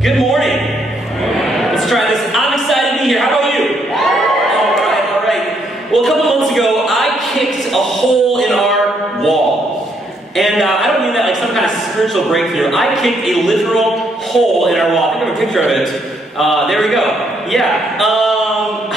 Good morning. Let's try this. I'm excited to be here. How about you? All right, all right. Well, a couple months ago, I kicked a hole in our wall. And uh, I don't mean that like some kind of spiritual breakthrough. I kicked a literal hole in our wall. I think I have a picture of it. Uh, there we go. Yeah. Um,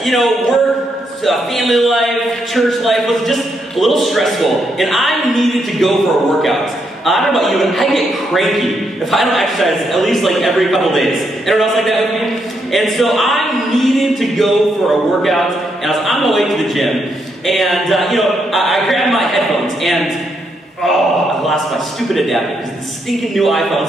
you know, work, uh, family life, church life was just a little stressful. And I needed to go for a workout. I don't know about you, but I get cranky if I don't exercise at least like every couple days. Anyone else like that with me? And so I needed to go for a workout, and I was on my way to the gym. And, uh, you know, I, I grabbed my headphones, and oh, I lost my stupid adapter because the stinking new iPhones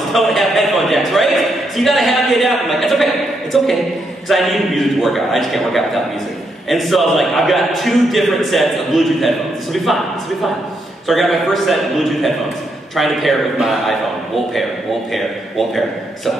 don't have headphone jacks, right? So you gotta have the adapter. I'm like, it's okay, it's okay, because I need music to work out. I just can't work out without music. And so I was like, I've got two different sets of Bluetooth headphones. This will be fine, this will be fine. So I got my first set of Bluetooth headphones trying to pair it with my iPhone. Won't pair, won't pair, won't pair. So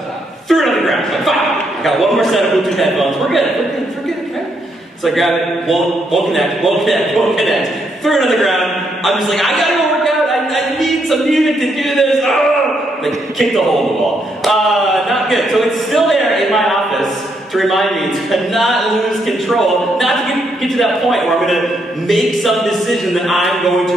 threw it on the ground. Like, fine. I got one more set of Bluetooth headphones. We're good, we're good, we're good, okay? So I grab it, won't, won't connect, won't connect, won't connect. Threw it on the ground. I'm just like, I gotta go work out. I, I need some music to do this. Oh! Like, kicked a hole in the wall. Uh, not good. So it's still there in my office to remind me to not lose control, not to get, get to that point where I'm going to make some decision that I'm going to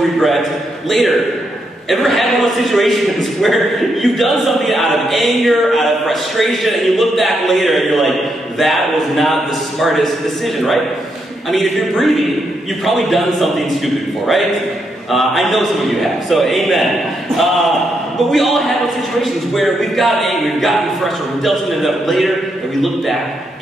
regret later. Ever had one of those situations where you've done something out of anger, out of frustration, and you look back later and you're like, that was not the smartest decision, right? I mean, if you're breathing, you've probably done something stupid before, right? Uh, I know some of you have, so amen. Uh, but we all have those situations where we've gotten angry, we've gotten frustrated, we've done something that later, and we look back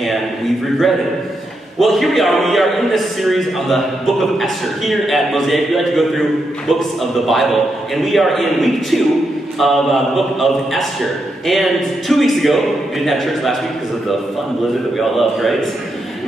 and we've regretted. Well, here we are. We are in this series on the book of Esther. Here at Mosaic, we like to go through books of the Bible. And we are in week two of uh, the book of Esther. And two weeks ago, we didn't have church last week because of the fun blizzard that we all loved, right?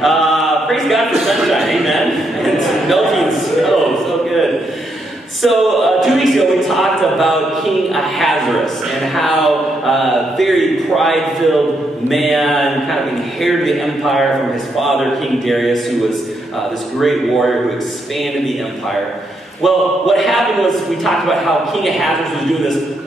Uh, praise God for sunshine, amen. And melting snow, so good. So, uh, two weeks ago, we talked about King Ahasuerus and how uh, very pride filled man kind of inherited the empire from his father, King Darius, who was uh, this great warrior who expanded the empire. Well, what happened was we talked about how King Ahasuerus was doing this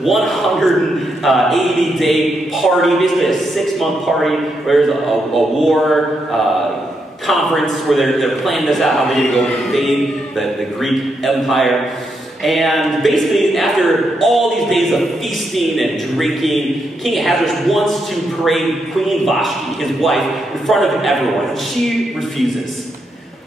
180 day party, basically a six month party, where there's a, a, war. Uh, conference where they're, they're planning this out, how they did go invade the, the Greek Empire. And basically, after all these days of feasting and drinking, King Ahasuerus wants to parade Queen Vashti, his wife, in front of everyone, and she refuses.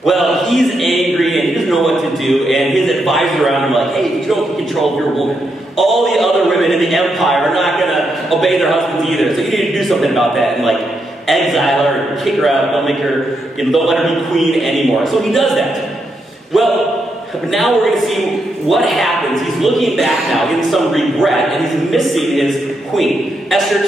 Well, he's angry and he doesn't know what to do, and his advisor around him like, hey, you don't control your woman. All the other women in the empire are not going to obey their husbands either, so you need to do something about that. And like, exile her, and kick her out, don't make her, you know, don't let her be queen anymore. So he does that. Well, now we're going to see what happens. He's looking back now in some regret, and he's missing his queen. Esther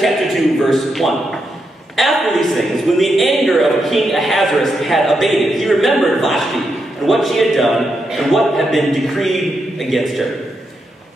chapter 2, verse 1. After these things, when the anger of King Ahasuerus had abated, he remembered Vashti and what she had done and what had been decreed against her.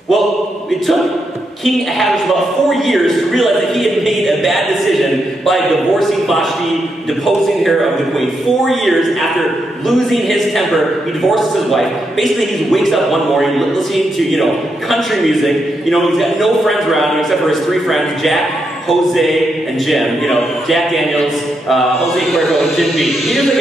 Well, it took King Ahasuerus about four years to realize that he had made a bad decision by divorcing Vashti, deposing her of the queen. Four years after losing his temper, he divorces his wife. Basically, he wakes up one morning listening to, you know, country music. You know, he's got no friends around him except for his three friends, Jack, Jose and Jim. You know, Jack Daniels, uh, Jose Cuervo, and Jim Beam. Here's a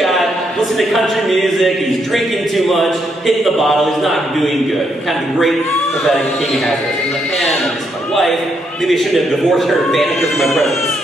guy listening to country music. He's drinking too much, hitting the bottle. He's not doing good. Kind of the great, pathetic King Ahasuerus. He's my wife. Maybe I shouldn't have divorced her and banished her from my presence.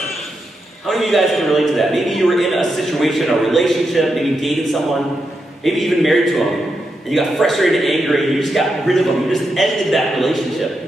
How many of you guys can relate to that? Maybe you were in a situation, a relationship, maybe dated someone, maybe even married to him, and you got frustrated and angry, and you just got rid of them. You just ended that relationship.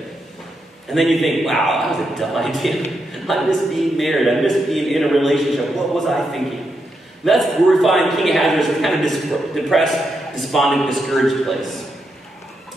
And then you think, wow, that was a dumb idea. I miss being married. I miss being in a relationship. What was I thinking? And that's where we find King Ahasuerus kind of depressed, despondent, discouraged place.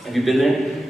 Have you been there?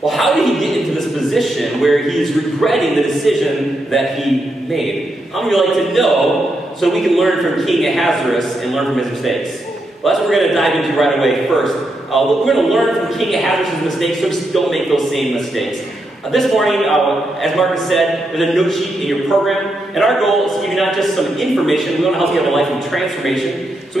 Well, how did he get into this position where he is regretting the decision that he made? Of you like to know so we can learn from King Ahasuerus and learn from his mistakes? Well, that's what we're going to dive into right away first. Uh, we're going to learn from King Ahasuerus' mistakes so we don't make those same mistakes. Uh, this morning, uh, as Marcus said, there's a note sheet in your program, and our goal is to give you not just some information, we want to help you have a life of transformation. So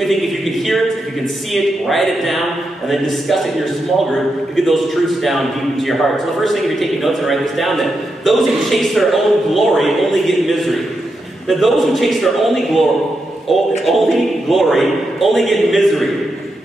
we think if you can hear it, if you can see it, write it down, and then discuss it in your small group, you get those truths down deep into your heart. So the first thing, if you're taking notes and write this down, that those who chase their own glory only get misery. That those who chase their only glory, only glory, only get misery.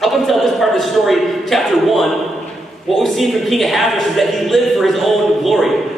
Up until this part of the story, chapter 1, what we've seen from King Ahasuerus is that he lived for his own glory.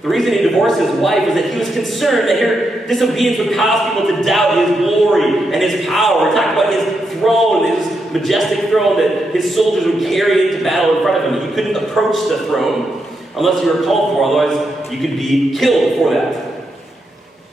The reason he divorced his wife is that he was concerned that her disobedience would cause people to doubt his glory and his power. He talked about his throne, his majestic throne that his soldiers would carry into battle in front of him. You couldn't approach the throne unless you were called for, otherwise you could be killed for that.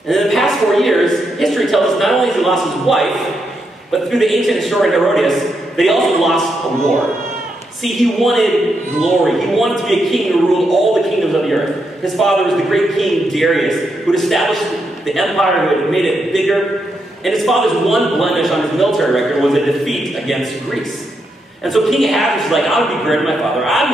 And in the past four years, history tells us not only has he lost his wife, but through the ancient historian Herodotus, that he also lost a war. See, he wanted glory. He wanted to be a king to rule all the kingdoms of the earth. His father was the great king Darius, who had established the empire, who had made it bigger. And his father's one blemish on his military record was a defeat against Greece. And so King Ahasuerus is like, I would be greater than my father. I'm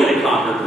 going to conquer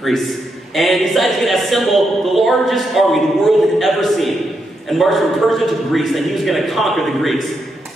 Greece. And he decides he's going to assemble the largest army the world had ever seen and march from Persia to Greece. And he was going to conquer the Greeks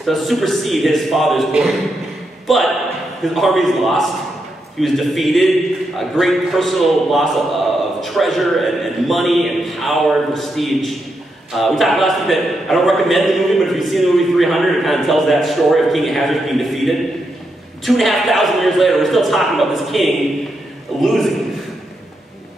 to supersede his father's glory. But his army's lost. He was defeated, a great personal loss of, of treasure and, and, money and power and prestige. Uh, we talked last week that I don't recommend the movie, but if you've seen the movie 300, it kind of tells that story of King Ahasuerus being defeated. Two and a half thousand years later, we're still talking about this king losing.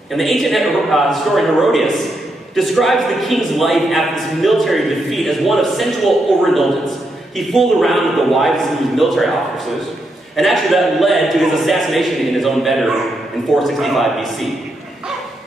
And the ancient uh, historian Herodotus describes the king's life after this military defeat as one of sensual overindulgence. He fooled around with the wives of his military officers and actually, that led to his assassination in his own bedroom in 465 BC.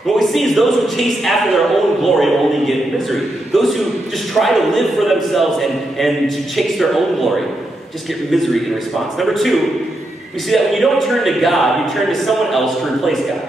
What we see is those who chase after their own glory only get misery. Those who just try to live for themselves and, and to chase their own glory just get misery in response. Number two, we see that when you don't turn to God, you turn to someone else to replace God.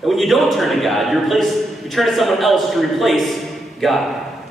And when you don't turn to God, you, replace, you turn to someone else to replace God.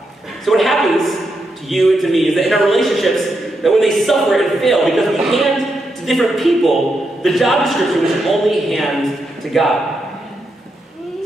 So what happens to you and to me is that in our relationships, that when they suffer and fail because we hand different people the job description should only hand to God.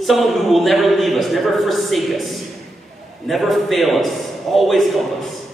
Someone who will never leave us, never forsake us, never fail us, always help us.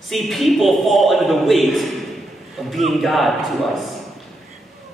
See, people fall under the weight of being God to us.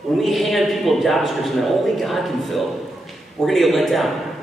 When we hand people a job description that only God can fill, we're going to get let down.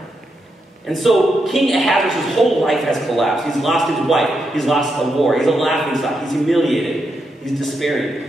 And so King Ahasuerus' whole life has collapsed. He's lost his wife. He's lost a war. He's a laughingstock. He's humiliated. He's despairing.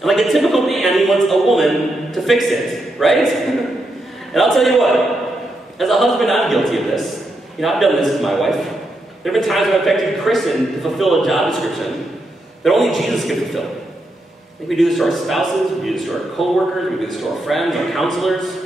And like a typical man, he wants a woman to fix it, right? and I'll tell you what, as a husband, I'm guilty of this. You know, I've done this to my wife. There have been times when I've expected Kristen to fulfill a job description that only Jesus can fulfill. I think we do this to our spouses, we do this to our coworkers, we do this to our friends, our counselors.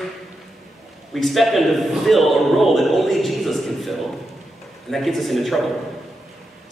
We expect them to fulfill a role that only Jesus can fill, and that gets us into trouble.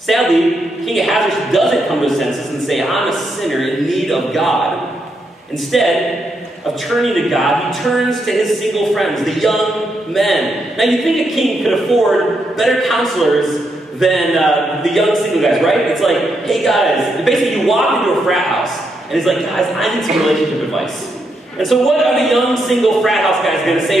Sadly, King Ahasuerus doesn't come to his senses and say, I'm a sinner in need of God. Instead of turning to God, he turns to his single friends, the young men. Now, you think a king could afford better counselors than uh, the young single guys, right? It's like, hey guys, basically you walk into a frat house, and he's like, guys, I need some relationship advice. And so, what are the young single frat house guys going to say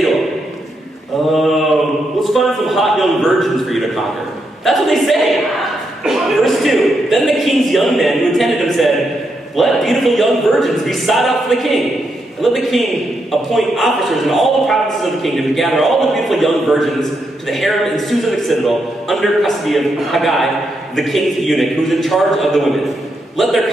to him? Um, let's find some hot young virgins for you to conquer. That's what they say. Verse 2 Then the king's young men who attended him said, Let beautiful young virgins be sought out for the king, and let the king appoint officers in all the provinces of the kingdom to gather all the beautiful young virgins to the harem in Susa the citadel under custody of Hegai, the king's eunuch, who's in charge of the women. Let their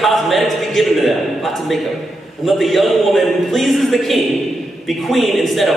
cosmetics be given to them, lots of makeup. And let the young woman who pleases the king be queen instead of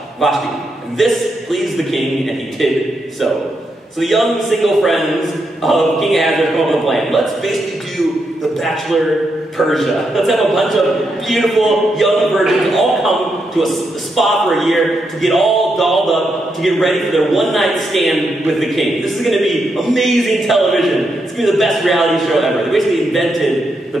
Vashti. And this pleased the king, and he did so. So the young single friends of King Ahasuerus come up with a plan. Let's basically do the Bachelor Persia. Let's have a bunch of beautiful young virgins all come to a, a spa for a year to get all dolled up, to get ready for their one night stand with the king. This is going to be amazing television. It's going to be the best reality show ever. They basically invented The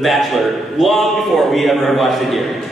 Bachelor long before we ever watched it here.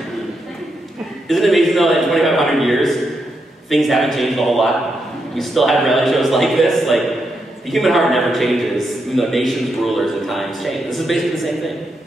Isn't it amazing though that in 2,500 years, things haven't changed a whole lot? we still have reality shows like this. Like, the human heart never changes, even though nations, rulers, and times change. This is basically the same thing.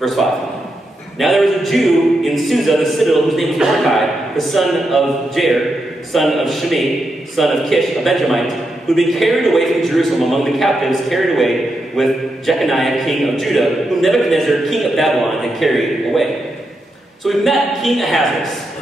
Verse 5. Now there was a Jew in Susa, the citadel, whose name was Mordecai, the son of Jair, son of Shimei, son of Kish, a Benjamite, who had been carried away from Jerusalem among the captives, carried away with Jeconiah, king of Judah, whom Nebuchadnezzar, king of Babylon, had carried away. So we met King Ahasuerus.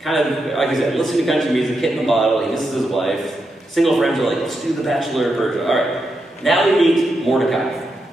Kind of, like I said, listening to country music, hitting the bottle, he misses his wife. Single friends are like, let's do the Bachelor of Persia. All right. Now we meet Mordecai.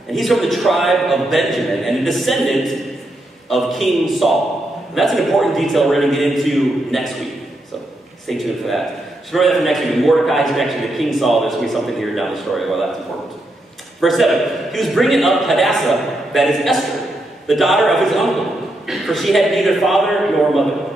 And he's from the tribe of Benjamin and a descendant of King Saul. And that's an important detail we're going to get into next week. So stay tuned for that. Just remember that for next week. Mordecai's connection to King Saul, there's going to be something here down the story why that's important. Verse 7 He was bringing up Hadassah, that is Esther, the daughter of his uncle, for she had neither father nor mother.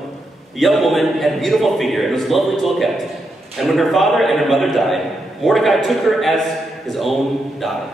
The young woman had a beautiful figure and was lovely to look at. And when her father and her mother died, Mordecai took her as his own daughter.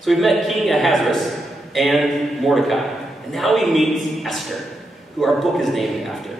So we've met King Ahasuerus and Mordecai. And now we meet Esther, who our book is named after.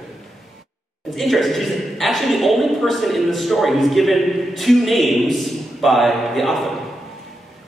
It's interesting. She's actually the only person in the story who's given two names by the author.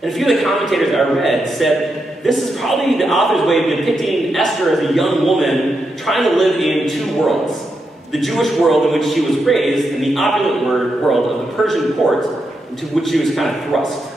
And a few of the commentators I read said this is probably the author's way of depicting Esther as a young woman trying to live in two worlds the Jewish world in which she was raised, and the opulent world of the Persian court into which she was kind of thrust.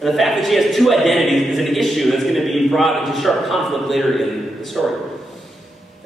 And the fact that she has two identities is an issue that's going to be brought into sharp conflict later in the story.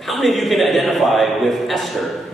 How many of you can identify with Esther?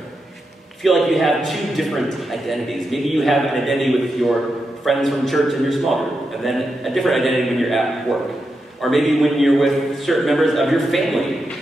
Feel like you have two different identities. Maybe you have an identity with your friends from church in your small group, and then a different identity when you're at work. Or maybe when you're with certain members of your family,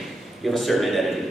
you have a certain identity.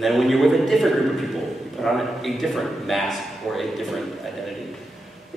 And then when you're with a different group of people, you put on a, a different mask or a different identity.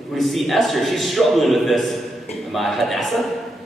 We see Esther, she's struggling with this. Am I Hadassah,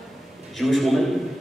Jewish woman,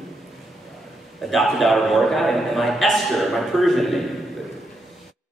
adopted daughter of Mordecai? Am I Esther, my Persian name?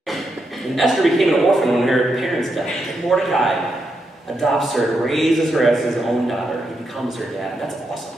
And Esther became an orphan when her parents died. Mordecai adopts her, raises her as his own daughter. He becomes her dad. That's awesome.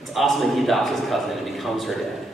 It's awesome that he adopts his cousin and becomes her dad.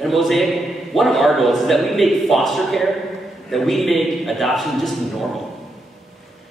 And Mosaic, one of our goals is that we make foster care, that we make adoption just normal.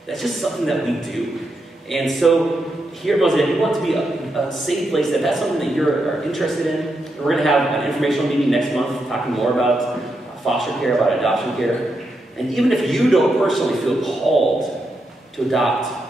That's just something that we do. And so here at Mosaic, we want to be a, a safe place. If that's something that you're interested in, we're going to have an informational meeting next month talking more about foster care, about adoption care. And even if you don't personally feel called to adopt,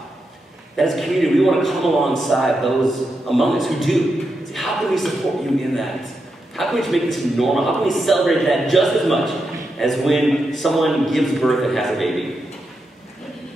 that as a community, we want to come alongside those among us who do. See, how can we support you in that? How can we make this normal? How can we celebrate that just as much as when someone gives birth and has a baby?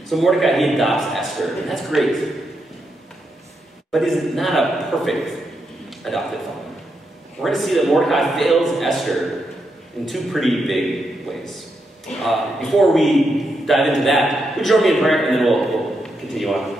So Mordecai, he adopts Esther, and that's great. But he's not a perfect adopted father. We're going to see that Mordecai fails Esther in two pretty big ways. Uh, before we dive into that, would you join me in prayer, and then we'll, we'll continue on.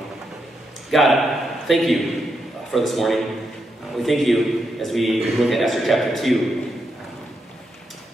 God, thank you for this morning. Uh, we thank you as we look at Esther chapter 2,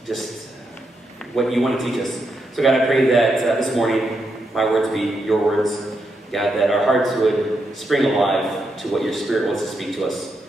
just what you want to teach us. So, God, I pray that uh, this morning my words be your words. God, that our hearts would spring alive to what your Spirit wants to speak to us.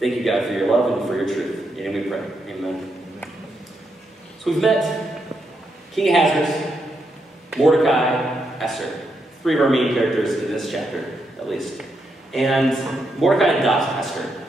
Thank you, God, for your love and for your truth. In we pray. Amen. So we've met King Ahasuerus, Mordecai, Esther. Three of our main characters in this chapter, at least. And Mordecai adopts Esther.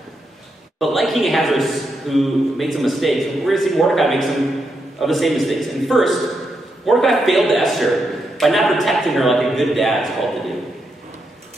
But like King Ahasuerus, who made some mistakes, we're going to see Mordecai make some of the same mistakes. And first, Mordecai failed Esther by not protecting her like a good dad is called to do.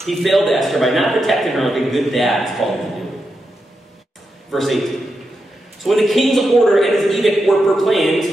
He failed Esther by not protecting her like a good dad is called to do. Verse 8. So when the king's order and his edict were proclaimed,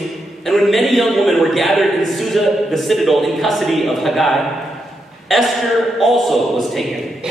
and when many young women were gathered in Susa, the citadel, in custody of Hegai, Esther also was taken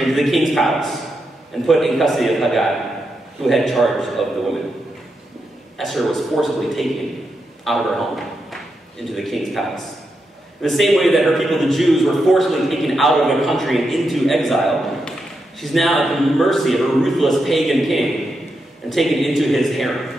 into the king's palace and put in custody of Hegai, who had charge of the women. Esther was forcibly taken out of her home into the king's palace. In the same way that her people, the Jews, were forcibly taken out of their country and into exile, she's now at the mercy of a ruthless pagan king and taken into his harem.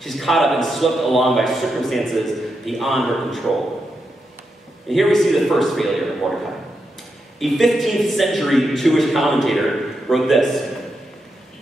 She's caught up and swept along by circumstances beyond her control. And here we see the first failure of Mordecai. A 15th century Jewish commentator wrote this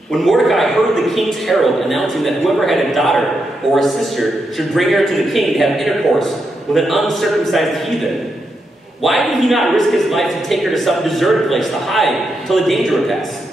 When Mordecai heard the king's herald announcing that whoever had a daughter or a sister should bring her to the king to have intercourse with an uncircumcised heathen? Why did he not risk his life to take her to some deserted place to hide until the danger would pass?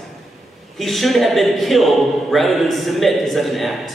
He should have been killed rather than submit to such an act.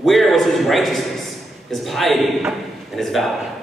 Where was his righteousness, his piety, and his vow?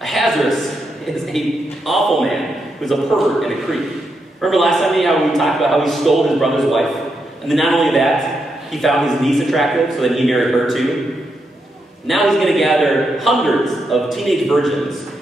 Ahasuerus is an awful man who's a pervert and a creep. Remember last time how we talked about how he stole his brother's wife? And then not only that, he found his niece attractive, so that he married her too. Now he's going to gather hundreds of teenage virgins so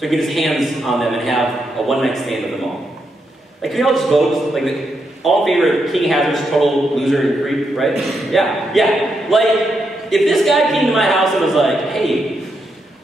he can get his hands on them and have a one night stand with them all. Like, can we all just vote? Like, all in favor of King Hazard's total loser and creep, right? Yeah, yeah. Like, if this guy came to my house and was like, hey,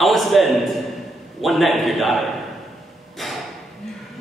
I want to spend one night with your daughter,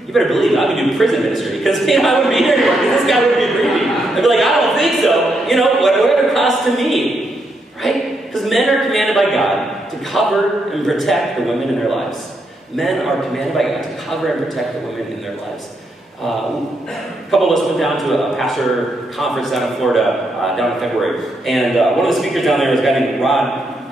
you better believe I'd be doing prison ministry because you know, I wouldn't be here anymore because this guy would be creepy. I'd be like, I don't think so. You know, whatever it costs to me, right? Because men are commanded by God to cover and protect the women in their lives. Men are commanded by God to cover and protect the women in their lives. Um, a couple of us went down to a pastor conference down in Florida uh, down in February, and uh, one of the speakers down there was a guy named Rod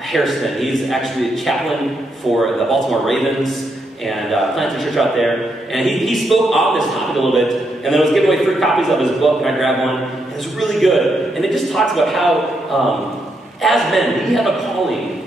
Hairston. He's actually a chaplain for the Baltimore Ravens and uh, planted a church out there. And he, he spoke on this topic a little bit, and then I was giving away free copies of his book, and I grabbed one. And it was really good, and it just talks about how, um, as men, we have a calling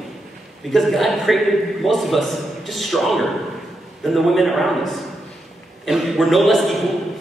because God created most of us just stronger than the women around us. And we're no less equal.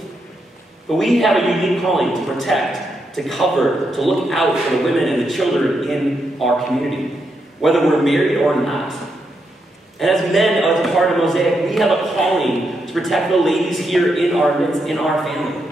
But we have a unique calling to protect, to cover, to look out for the women and the children in our community, whether we're married or not. And as men, as a part of Mosaic, we have a calling to protect the ladies here in our midst, in our family.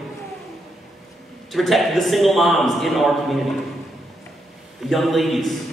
To protect the single moms in our community. The young ladies.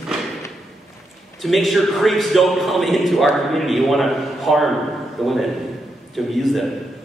To make sure creeps don't come into our community who want to harm the women, to abuse them.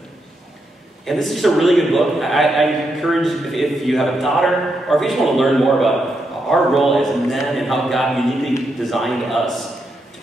And this is just a really good book. I, I encourage, if, if, you have a daughter, or if you just want to learn more about our role as men and how God uniquely designed us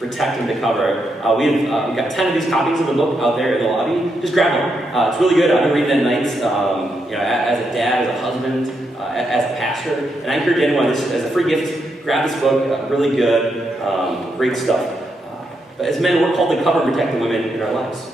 protect and cover, uh, we've, uh, we've got 10 of these copies of the book out there in the lobby. Just grab them. Uh, it's really good. I've been reading at nights, um, you know, as a dad, as a husband, uh, as a pastor. And I encourage anyone, this, as a free gift, grab this book. Uh, really good, um, great stuff. Uh, but as men, we're called to cover and protect the women in our lives.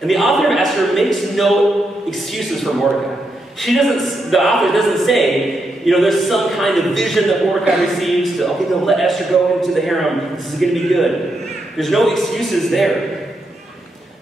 And the author of Esther makes no excuses for Mordecai. She doesn't, the author doesn't say, you know, there's some kind of vision that Mordecai receives to, okay, no, let Esther go into the harem. This is going to be good. There's no excuses there.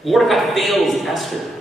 Mordecai fails Esther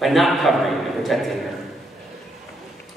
by not covering and protecting her.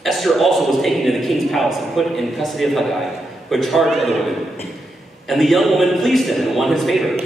Esther also was taken to the king's palace and put in custody of Hegai, who had charge of the women. And the young woman pleased him and won his favor.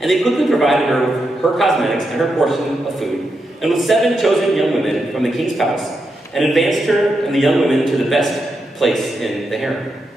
And they quickly provided her with her cosmetics and her portion of food, and with seven chosen young women from the king's palace, and advanced her and the young women to the best place in the harem.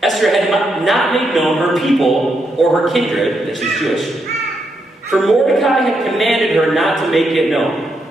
Esther had not made known her people or her kindred, that she's Jewish, for Mordecai had commanded her not to make it known.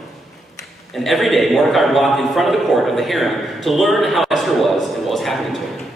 And every day Mordecai walked in front of the court of the harem to learn how Esther was and what was happening to her.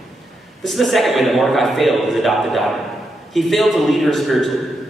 This is the second way that Mordecai failed his adopted daughter. He failed to lead her spiritually.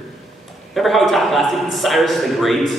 Remember how we talked last week? Cyrus the Great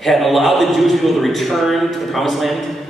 had allowed the Jewish people to return to the Promised Land.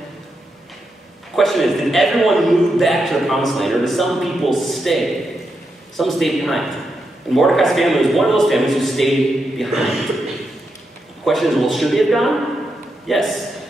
Question is, did everyone move back to the Promised Land, or did some people stay? Some stayed behind. And Mordecai's family was one of those families who stayed behind. Question is, well, should they have gone? Yes.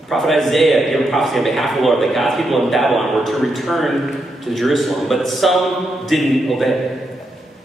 The prophet Isaiah gave a prophecy on behalf of the Lord that God's people in Babylon were to return to Jerusalem, but some didn't obey.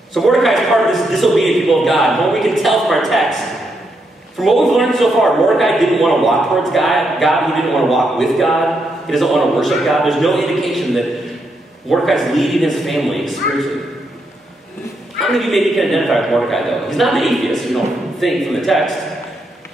So Mordecai is part of this disobedient people of God. What we can tell from our text, from what we've learned so far, Mordecai didn't want to walk towards God. God, he didn't want to walk with God. He doesn't want to worship God. There's no indication that Mordecai's leading his family spiritually. How many of you maybe can identify with Mordecai, though? He's not an atheist, you don't think from the text,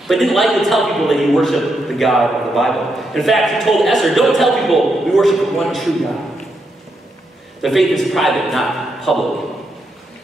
but didn't like to tell people that he worshiped the God of the Bible. In fact, he told Esther, don't tell people we worship one true God. The faith is private, not public.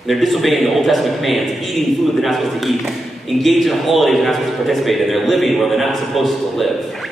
They're disobeying the Old Testament commands, eating food they're not supposed to eat, engaged in holidays they're not supposed to participate in, they're living where they're not supposed to live.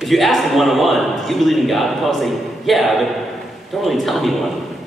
If you ask them one on one, do you believe in God? They'll probably say, yeah, but don't really tell anyone.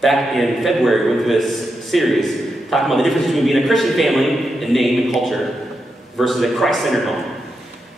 Back in February with this series, talking about the difference between being a Christian family in name and culture versus a Christ centered home.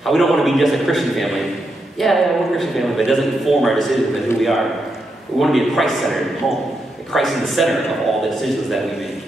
How we don't want to be just a Christian family. Yeah, yeah, we're a Christian family, but it doesn't inform our decisions and who we are. We want to be a Christ centered home. a Christ in the center of all the decisions that we make.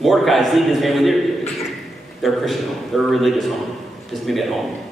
Mordecai is his family. They're, they're a Christian home. They're a religious home. Just maybe at home.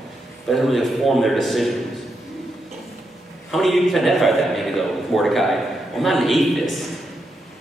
But doesn't really inform their decisions. How many of you can identify with that, maybe, though, with Mordecai? Well, I'm not an atheist,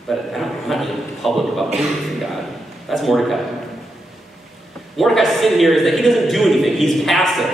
but I don't, I'm not really public about faith in God. That's Mordecai. Mordecai's sin here is that he doesn't do anything, he's passive.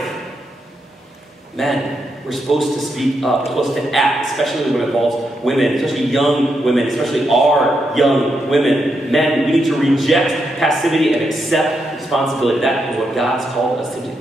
Men, we're supposed to speak up, we're supposed to act, especially when it involves women, especially young women, especially our young women. Men, we need to reject passivity and accept responsibility. That is what God's called us to do.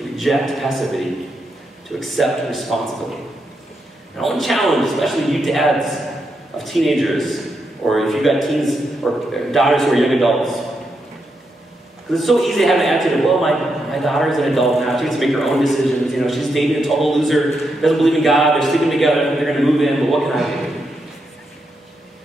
To reject passivity, to accept responsibility. And I want to challenge, especially you dads of teenagers, or if you've got teens or daughters who are young adults, because it's so easy to have an attitude of, well, my, my daughter is an adult now. She gets to make her own decisions. You know, she's dating a total loser, doesn't believe in God, they're sleeping together, they're going to move in, but what can I do?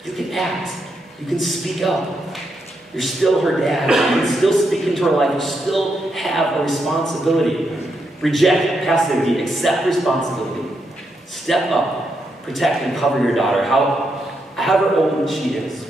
You can act. You can speak up. You're still her dad. You can still speak into her life. You still have a responsibility. Reject passivity. Accept responsibility. Step up. Protect and cover your daughter, how, however old she is.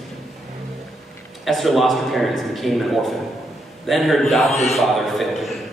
Esther lost her parents and became an orphan. Then her adopted father failed her.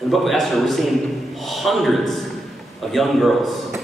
In the book of Esther, we're seeing hundreds of young girls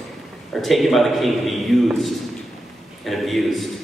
are taken by the king to be used and abused.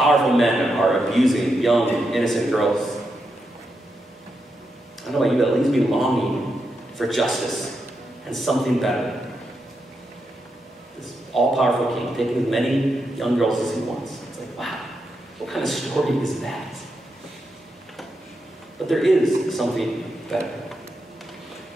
Powerful men are abusing young, innocent girls. I don't know you, at least be longing for justice and something better. This all powerful king taking as many young girls as he wants. It's like, wow, what kind of story is that? But there is something better.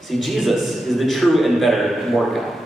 See, Jesus is the true and better Mordecai.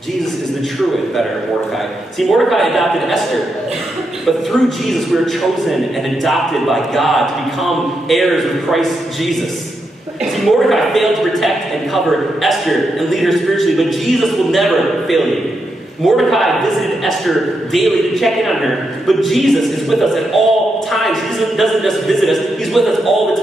Jesus is the true and better Mordecai. See, Mordecai adopted Esther, but through Jesus we are chosen and adopted by God to become heirs of Christ Jesus. See, Mordecai failed to protect and cover Esther and lead her spiritually, but Jesus will never fail you. Mordecai visited Esther daily to check in on her, but Jesus is with us at all times. He doesn't just visit us, He's with us all the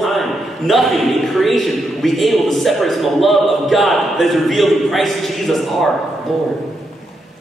time. Nothing in creation will be able to separate us from the love of God that is revealed in Christ Jesus our Lord.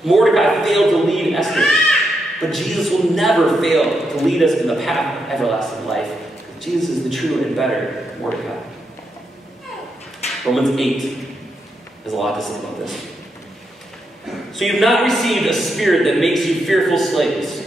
Mordecai failed to lead Esther, but Jesus will never fail to lead us in the path of everlasting life. Jesus is the true and better Mordecai. Romans 8 has a lot to say about this. So you've not received a spirit that makes you fearful slaves.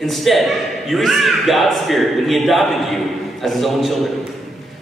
Instead, you received God's Spirit when He adopted you as His own children.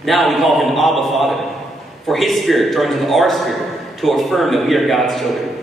Now we call Him Abba Father, for His Spirit joins with our spirit to affirm that we are God's children.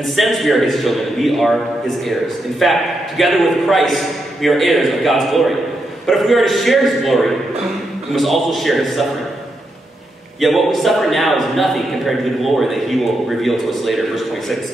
And since we are His children, we are His heirs. In fact, together with Christ, we are heirs of God's glory. But if we are to share His glory, we must also share His suffering. Yet what we suffer now is nothing compared to the glory that He will reveal to us later. Verse 26.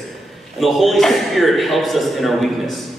And the Holy Spirit helps us in our weakness.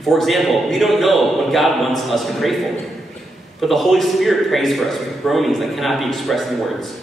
For example, we don't know what God wants us to pray for. But the Holy Spirit prays for us with groanings that cannot be expressed in words.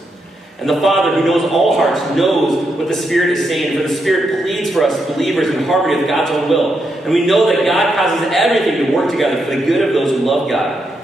And the Father, who knows all hearts, knows what the Spirit is saying, for the Spirit pleads for us believers in harmony with God's own will. And we know that God causes everything to work together for the good of those who love God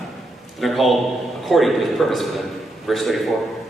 and are called according to his purpose for them. Verse 34.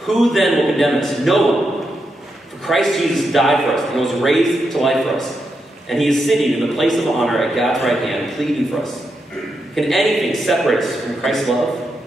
Who then will condemn us? No one. For Christ Jesus died for us and was raised to life for us. And he is sitting in the place of honor at God's right hand, pleading for us. Can anything separate us from Christ's love?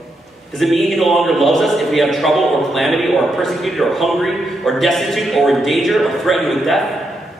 Does it mean he no longer loves us if we have trouble or calamity or are persecuted or hungry or destitute or in danger or threatened with death?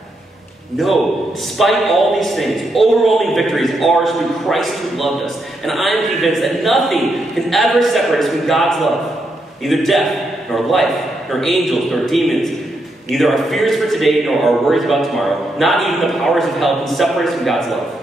No, despite all these things, overwhelming victory is ours through Christ who loved us. And I am convinced that nothing can ever separate us from God's love. Neither death, nor life, nor angels, nor demons, Neither our fears for today nor our worries about tomorrow, not even the powers of hell, can separate us from God's love.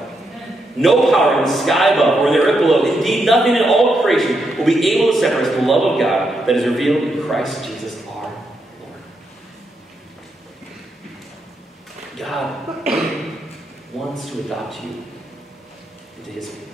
No power in the sky above or in the earth below, indeed nothing in all creation, will be able to separate us the love of God that is revealed in Christ Jesus our Lord. God wants to adopt you into his family.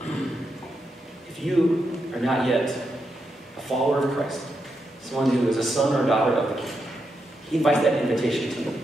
If you are not yet a follower of Christ, someone who is a son or daughter of the King. He invites that invitation to you.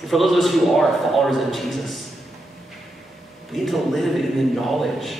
And for those of us who are followers of Jesus, we need to live in the knowledge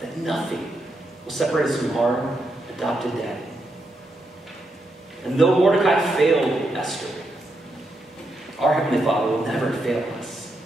that nothing will separate us from our adopted dad. And though Mordecai failed Esther, our Heavenly Father will never fail us.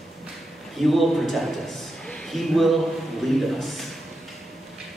He will protect us. He will lead us.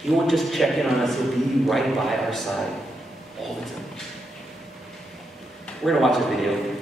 He won't just check in on us, He'll be right by our side all the time. We're going to watch a video,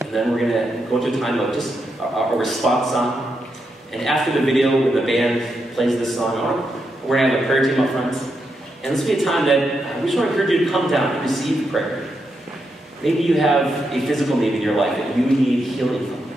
and then we're going to go into a time of just a response song. And after the video, when the band plays this song, on. we're going to have a prayer team up front. And this will be a time that we just want to encourage you to come down and receive prayer. Maybe you have a physical need in your life that you need healing from.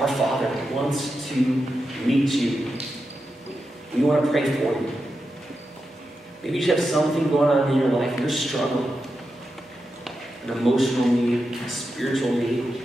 Our Father wants to meet you. We want to pray for you. Maybe you just have something going on in your life. You're struggling. An emotional need, a spiritual need.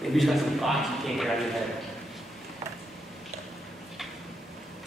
Maybe you just have some thoughts you can't get out of your head.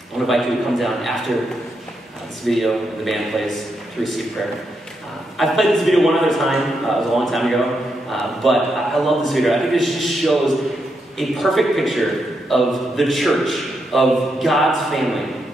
I want to invite you to come down after uh, this video and the band plays to receive prayer. Uh, I've played this video one other time, uh, it was a long time ago, uh, but I, I love this video. I think this just shows a perfect picture of the church, of God's family,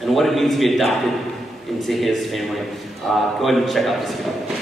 and what it means to be adopted into His family. Uh, go ahead and check out this video.